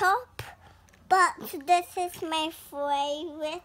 top, but this is my favorite.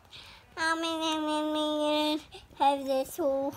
Um, and I'm have this whole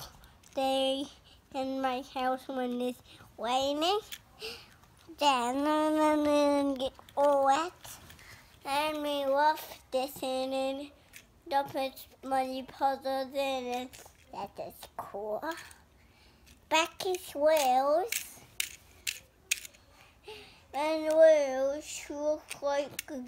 day in my house when it's raining. Then I'm gonna get all wet. And we love this and then the put money puzzles in it. That is cool. Becky's wheels. And wheels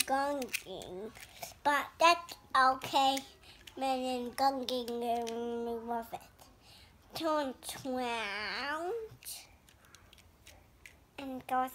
gunking. But that's okay. Man and gunking and love it. Turn around and goes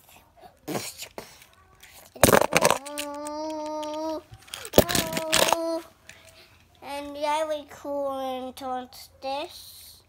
and very cool and turns this.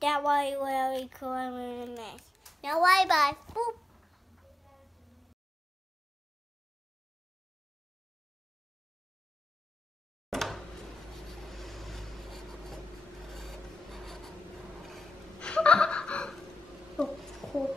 That way very cool and nice. Now bye bye. Boop. oh, cool.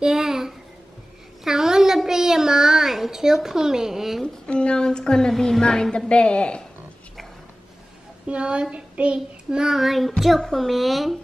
Yeah. Someone to be mine, Superman. And no one's gonna be mine, the bear. No one be mine, Superman.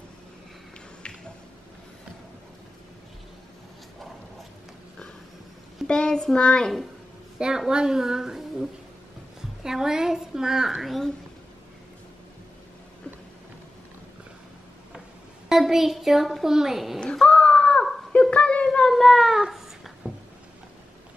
Bear's mine. That one mine. That one is mine. I'll be Superman. Oh, you got in my mask.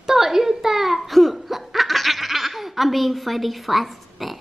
Don't you dare. I'm being Freddy Fazbear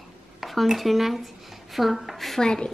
from tonight from Freddy.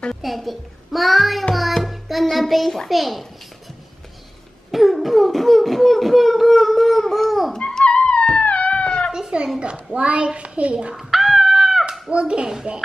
I'm Teddy. My one gonna be finished. Boom, boom, boom, boom, boom, boom, boom, boom. This one got right here. Look at that.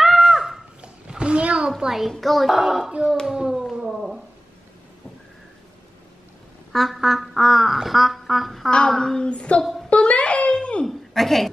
Now, buddy, go. go. Ha ha ha ha ha ha. Um, Superman. Okay.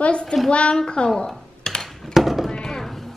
What's the brown color? Brown.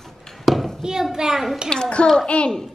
Here, brown color. Co N.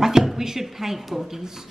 I think we should paint corgis.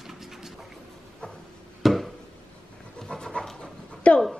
Do.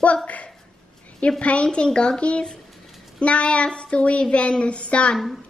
Look, you're painting goggies. Now I have to leave in the sun.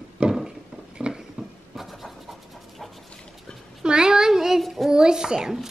My one is awesome.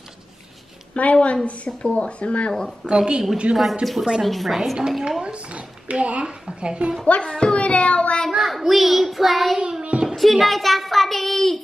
My one's awesome. My one. Goggy, would you like to put some red on yours? Yeah. Okay. Let's do it out when we play tonight at Freddy's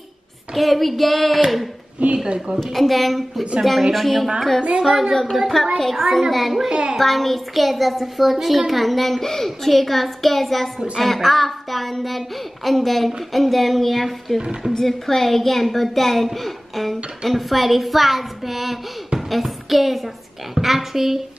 scary game. Here you go, Goggy. And then, Put some then red on she your mask. folds up the cupcakes, and then Bonnie scares us for Chica, and then Chica scares us Put and after, and then and then and then we have to just play again. But then and and Freddy Fazbear it scares us again. Actually,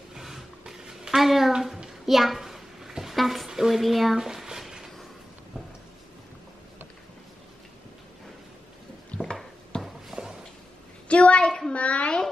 I don't. know. Yeah, that's the video. Do you like mine?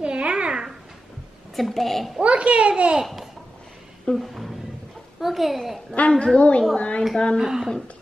Yeah. It's a bear. Look at it. Look at it. I'm drawing mine, but I'm not pointing.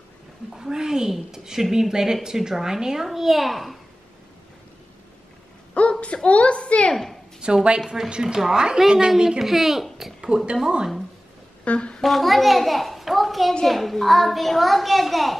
Great. Should we let it to dry now? Yeah. Oops, awesome. So we'll wait for it to dry I'm and then we gonna can paint. put them on. Uh, look at it. Look at it. Abby, look at it.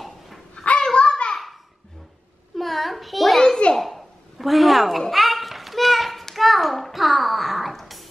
I love it. Mom, here. What is it? Wow. X-Men Go Pods.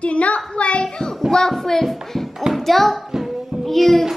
Do not play rough with, don't you,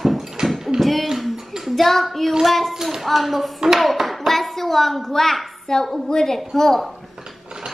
do, don't you wrestle on the floor, wrestle on glass so it wouldn't hurt.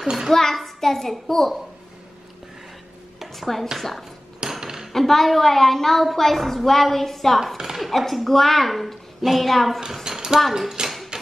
Because glass doesn't hurt. It's very soft. And by the way, I know a place is very soft. It's ground made out of sponge,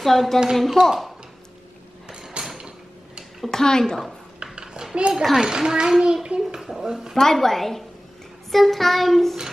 so it doesn't hurt. Kind of. Kind of. Pencil. By the way, sometimes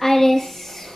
I just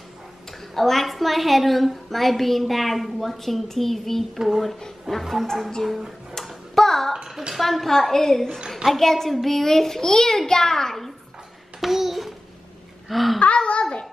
relax my head on my beanbag watching TV bored, nothing to do. The fun part is I get to be with you guys. I love it.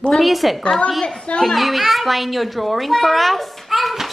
What is it, I love Goggy? it so Can much. you explain your drawing for us?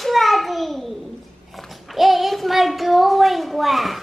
Shreddy. It is my drawing glass.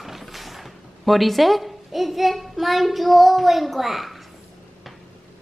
What is it? It's it my drawing glass.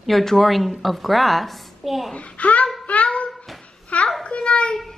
Your drawing of grass. Yeah. How how can I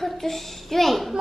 put the string?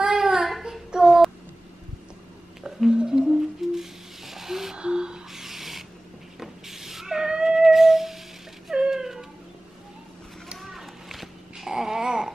Uh,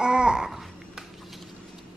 uh.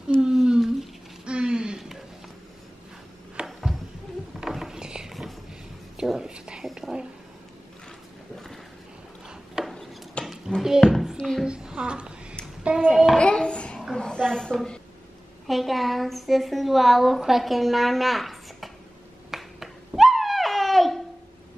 Mm. Mm. It with the head drawing. This is this. Hey guys, this is why we're clicking my mask. Yay!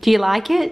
Do you like it?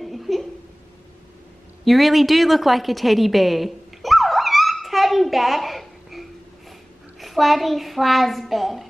You really do look like a teddy bear. No, not teddy bear. Freddy Fazbear.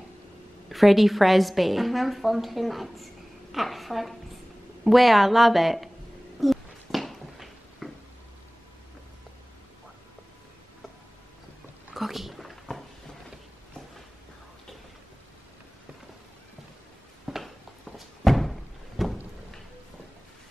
Freddy Fazbear. Uh-huh, from two nights at Freddy's. Where I love it.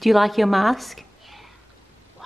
Do you like your mask? Wow.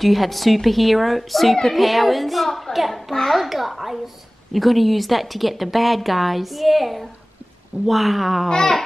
Do you have superhero superpowers? Get bad guys. You're gonna use that to get the bad guys. Yeah. Wow. Hey,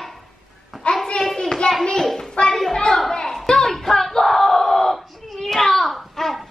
let's see if you get me. Freddy Fazbear. No, you can't. Oh, yeah.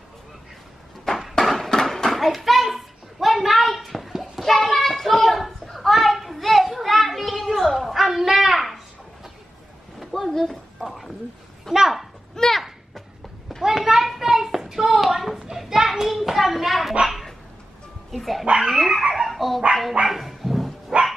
My face when my face looks like this, that means I'm mad. What's this on? No, no. When my face turns, that means I'm mad. Is it me or?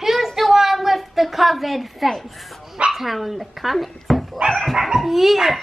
Who's the one with the covered face? Tell in the comments below. Yeah.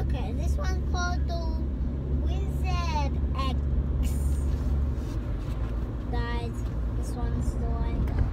Okay, this one's called the Wizard X. Guys, this one's the Lego X.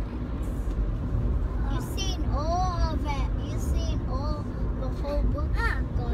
You've seen all of it. You've seen all the whole book. Ah, no,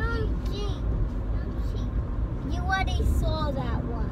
You already saw that one.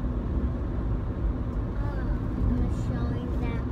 Oh, I'm showing them.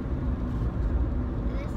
This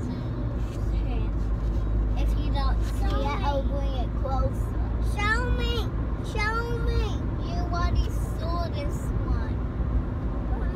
is him. If you don't see it, I'll bring it closer. Show me. Show me. You already saw this one.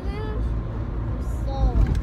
You saw it.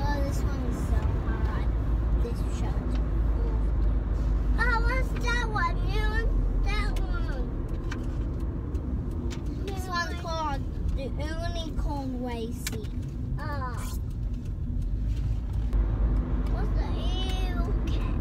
Oh, this one is so hard. This shot. Oh, what's that one? You that one. This one's called the Unicorn Racing. Oh. What's the eagle cat?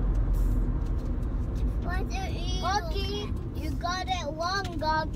What's the eagle Goggy, you got it wrong,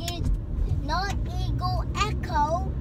Not Eagle Echo.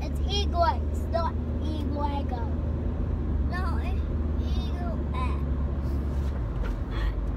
It's Eagle X, not Eagle Echo. No, it's Eagle X.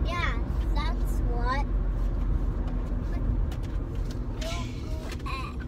Yeah, that's what. Eagle X.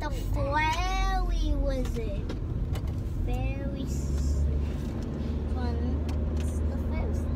The fairy wizard. S- fun. It's the first.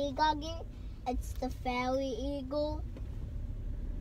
Hey, Goggy, it's the fairy eagle.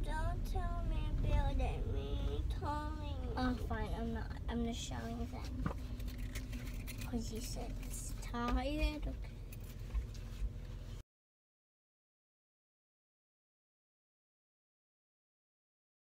Don't tell me me. Tell me. Fine. I'm not. I'm just showing them. Because you said it's tired. Okay.